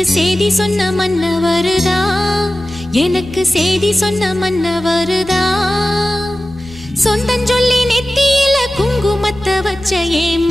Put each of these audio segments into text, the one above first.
செய்தி சொன்ன மன்னவருதா? எனக்கு செய்தி சொன்ன மன்னவருதா? சொந்தஞ்சொல்லி நெத்தியில குங்குமத்தை வச்ச ஏன்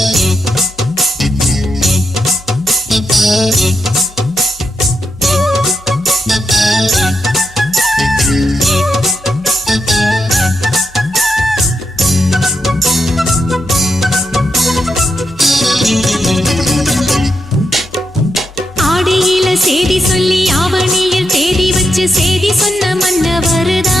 செய்தி சொல்லி ஆவணியில் தேடி வச்சு செய்தி சொன்ன மன்ன வருதா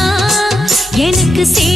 எனக்கு செய்தி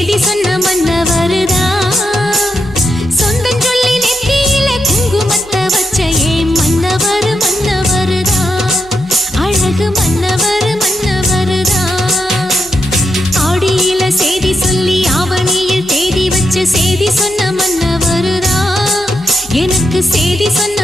ஈசன்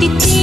D.